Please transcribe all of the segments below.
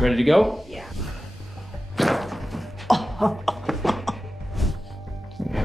Ready to go? Yeah. I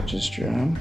just drum.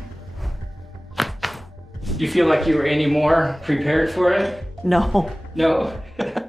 Do you feel like you were any more prepared for it? No. No.